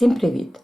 Всім привіт!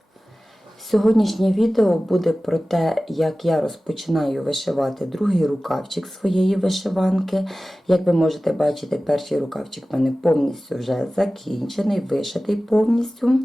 Сьогоднішнє відео буде про те, як я розпочинаю вишивати другий рукавчик своєї вишиванки. Як ви можете бачити, перший рукавчик в мене повністю вже закінчений, вишитий повністю.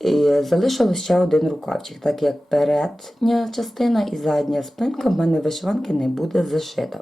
І залишилось ще один рукавчик, так як передня частина і задня спинка в мене вишиванки не буде зашита.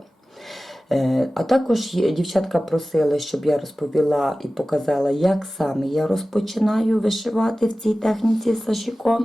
Е, А також дівчатка просили, щоб я розповіла і показала, як саме я розпочинаю вишивати в цій техніці сашіко,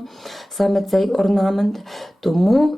саме цей орнамент. Тому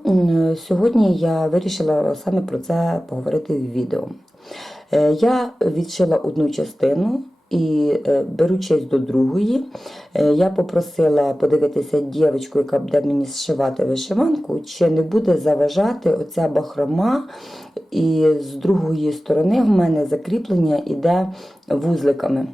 сьогодні я вирішила саме про це поговорити в відео. Е, Я відшила одну частину. І е, беручись до другої, е, я попросила подивитися дівчинку, яка буде мені зшивати вишиванку, чи не буде заважати оця бахрома. І з другої сторони в мене закріплення йде вузликами.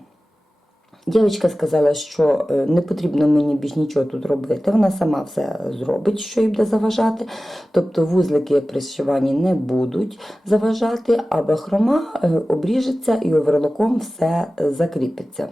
Дівчинка сказала, що е, не потрібно мені більш нічого тут робити. Вона сама все зробить, що їй буде заважати. Тобто вузлики при зшиванні не будуть заважати, а бахрома е, обріжеться і оверлоком все е, закріпиться.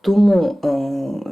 Тому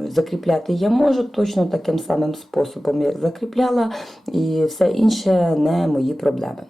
закріпляти я можу точно таким самим способом, як закріпляла, і все інше не мої проблеми.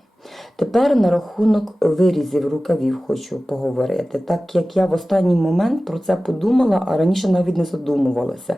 Тепер на рахунок вирізів рукавів хочу поговорити, так як я в останній момент про це подумала, а раніше навіть не задумувалася.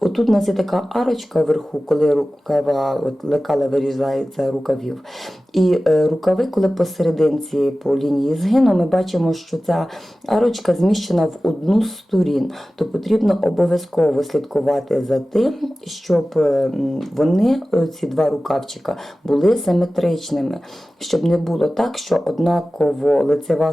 Отут у нас є така арочка вверху, коли рукава, от лекала вирізається рукавів. І е, рукави, коли посерединці по лінії згину, ми бачимо, що ця арочка зміщена в одну з сторін, то потрібно обов'язково слідкувати за тим, щоб е, вони, е, ці два рукавчика, були симетричними, щоб не було так, що однаково лицева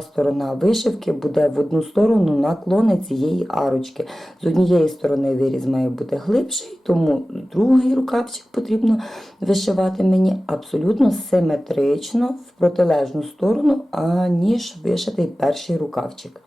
сторона вишивки буде в одну сторону наклони цієї арочки. З однієї сторони виріз має бути глибший, тому другий рукавчик потрібно вишивати мені. Абсолютно симетрично в протилежну сторону, аніж вишитий перший рукавчик.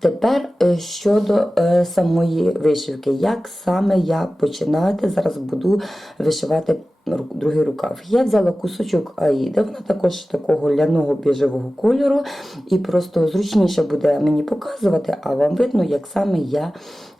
Тепер е, щодо е, самої вишивки, як саме я починати, зараз буду вишивати другий рукав. Я взяла кусочок аїди, вона також такого ляного біжевого кольору, і просто зручніше буде мені показувати, а вам видно, як саме я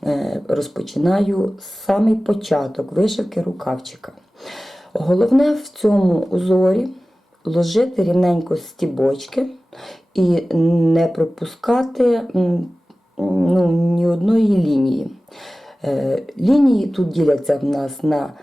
е, розпочинаю самий початок вишивки рукавчика. Головне в цьому узорі ложити рівненько стібочки і не пропускати ну, ні одної лінії. Е, Лінії тут діляться в нас на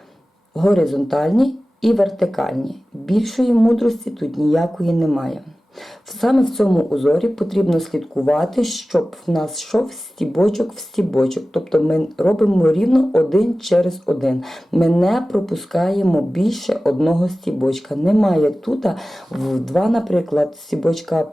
горизонтальні і вертикальні. Більшої мудрості тут ніякої немає. Саме в цьому узорі потрібно слідкувати, щоб в нас йшов стібочок в стібочок. Тобто ми робимо рівно один через один. Ми не пропускаємо більше одного стібочка. Немає тут в два, наприклад, стібочка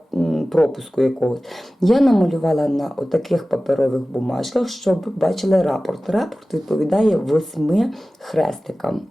пропуску якогось. Я намалювала на таких паперових бумажках, щоб бачили рапорт. Рапорт відповідає восьми хрестикам.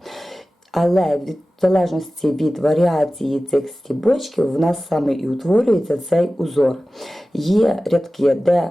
Але в залежності від варіації цих стібочків, в нас саме і утворюється цей узор. Є рядки, де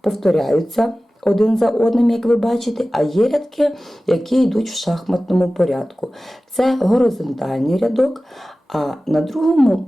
повторяються один за одним, як ви бачите, а є рядки, які йдуть в шахматному порядку. Це горизонтальний рядок, а на другому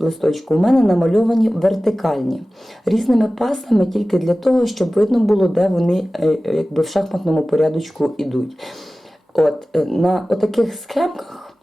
листочку у мене намальовані вертикальні різними пасами тільки для того, щоб видно було, де вони е, якби в шахматному порядочку йдуть. От, е, на отаких схемках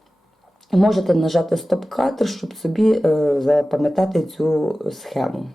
можете нажати стоп-кадр, щоб собі е, запам'ятати цю схему.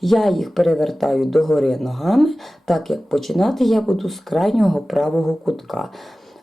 Я їх перевертаю догори ногами, так як починати я буду з крайнього правого кутка.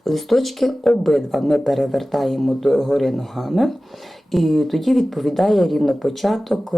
Листочки обидва ми перевертаємо догори ногами, і тоді відповідає рівно початок е,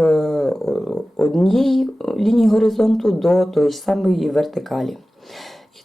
однієї лінії горизонту до тої самої вертикалі.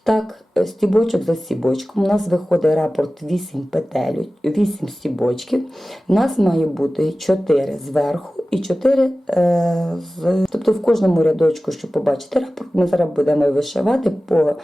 Так, е, стібочок за стібочком. У нас виходить рапорт 8 петель, 8 стібочків. У нас має бути 4 зверху і 4 е, з. Тобто в кожному рядочку, щоб побачити рапорт, ми зараз будемо вишивати по,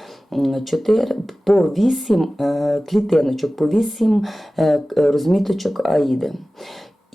4, по 8 е, клітиночок, по 8 е, розміточок аїди.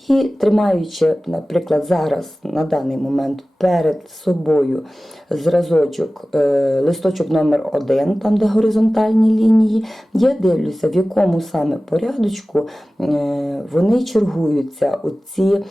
І тримаючи, наприклад, зараз на даний момент перед собою зразочок, е, листочок номер 1 там де горизонтальні лінії, я дивлюся, в якому саме порядочку е, вони чергуються. Оці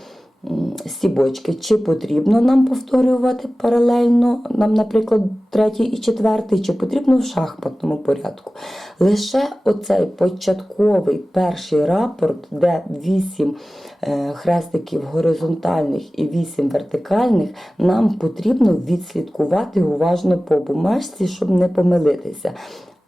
стібочки. Чи потрібно нам повторювати паралельно, нам, наприклад, третій і четвертий, чи потрібно в шахматному порядку. Лише оцей початковий перший рапорт, де 8 е, хрестиків горизонтальних і 8 вертикальних, нам потрібно відслідкувати уважно по бумажці, щоб не помилитися.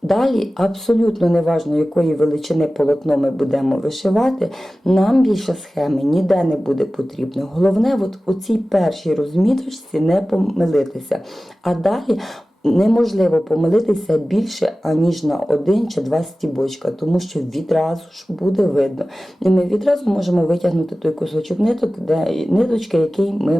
Далі абсолютно неважно, якої величини полотно ми будемо вишивати, нам більше схеми ніде не буде потрібно. Головне, от у цій першій розміточці не помилитися. А далі неможливо помилитися більше, аніж на один чи два стібочка, тому що відразу ж буде видно. І ми відразу можемо витягнути той кусочок ниток, де ниточки, який ми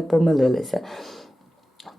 помилилися.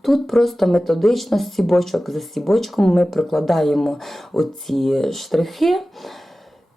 Тут просто методично стібочок за стібочком ми прокладаємо оці штрихи.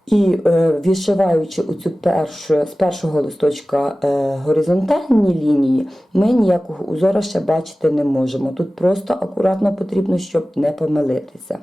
І е, відшиваючи оцю першу, з першого листочка е, горизонтальні лінії, ми ніякого узора ще бачити не можемо. Тут просто акуратно потрібно, щоб не помилитися.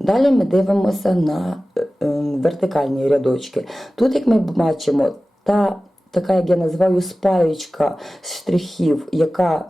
Далі ми дивимося на е, е, вертикальні рядочки. Тут, як ми бачимо, та така, як я називаю, спаєчка штрихів, яка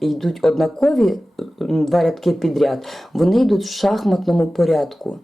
йдуть однакові два рядки підряд, вони йдуть в шахматному порядку.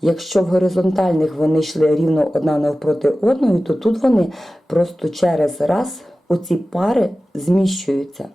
Якщо в горизонтальних вони йшли рівно одна навпроти одної, то тут вони просто через раз оці пари зміщуються.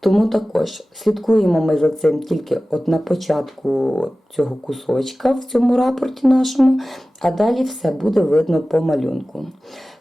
Тому також слідкуємо ми за цим тільки от на початку цього кусочка в цьому рапорті нашому, а далі все буде видно по малюнку.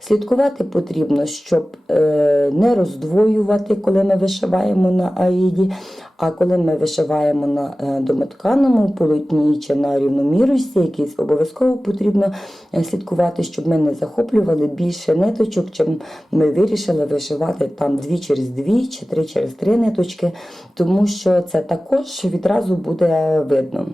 Слідкувати потрібно, щоб е, не роздвоювати, коли ми вишиваємо на аїді, а коли ми вишиваємо на е, домотканому полотні чи на рівномірності, якийсь обов'язково потрібно е, слідкувати, щоб ми не захоплювали більше ниточок, чим ми вирішили вишивати там дві через дві чи три через три ниточки, тому що це також відразу буде видно.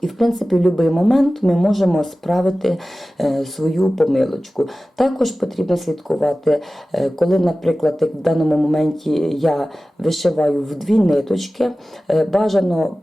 І, в принципі, в будь-який момент ми можемо справити е, свою помилочку. Також потрібно слідкувати, е, коли, наприклад, в даному моменті я вишиваю в дві ниточки, е, бажано,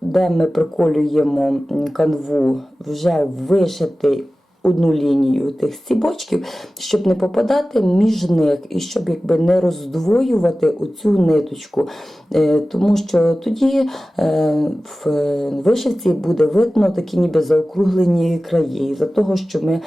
де ми приколюємо канву, вже вишити одну лінію тих стібочків, щоб не попадати між них і щоб якби не роздвоювати оцю ниточку. Е, Тому що тоді е, в вишивці буде видно такі ніби заокруглені краї, за того, що ми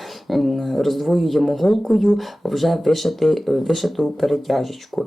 роздвоюємо голкою вже вишити, вишиту перетяжечку.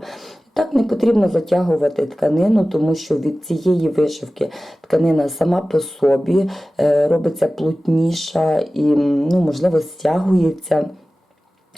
Так не потрібно затягувати тканину, тому що від цієї вишивки тканина сама по собі е, робиться плотніша і, ну, можливо, стягується.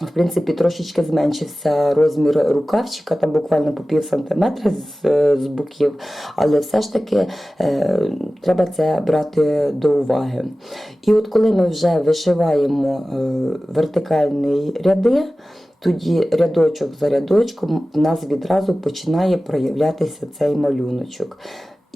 В принципі, трошечки зменшився розмір рукавчика, там буквально по пів сантиметра з, е, з боків, але все ж таки е, треба це брати до уваги. І от коли ми вже вишиваємо е, вертикальні ряди, тоді рядочок за рядочком в нас відразу починає проявлятися цей малюночок.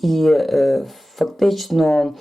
І е, фактично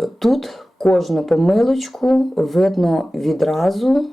е, тут кожну помилочку видно відразу.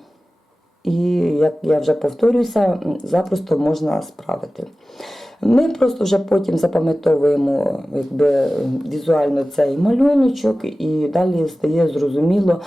І, як я вже повторююся, запросто можна справити. Ми просто вже потім запам'ятовуємо якби, візуально цей малюночок, і далі стає зрозуміло,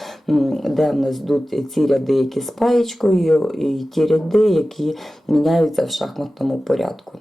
де в нас йдуть ці ряди, які з паєчкою, і ті ряди, які міняються в шахматному порядку.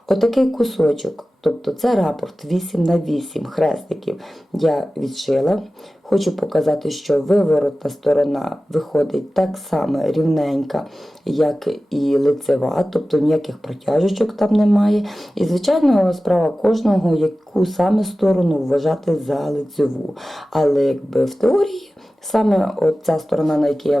Отакий кусочок, тобто це рапорт 8 на 8 хрестиків я відшила. Хочу показати, що виворотна сторона виходить так само рівненька, як і лицева, тобто ніяких протяжечок там немає. І, звичайно, справа кожного, яку саме сторону вважати за лицеву. Але якби в теорії саме ця сторона, на якій я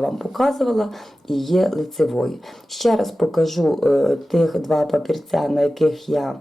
вам показувала, і є лицевою. Ще раз покажу е, тих два папірця, на яких я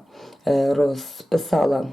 розписала.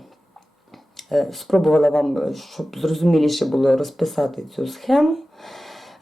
Е, Спробувала вам, щоб зрозуміліше було розписати цю схему.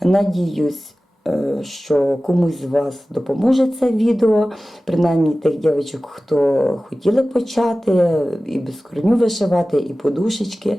Надіюсь, е, що комусь з вас допоможе це відео, принаймні тих дівчаток, хто хотіли почати і без корню вишивати, і подушечки.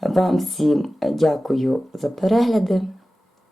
Вам всім дякую за перегляди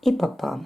і па-па!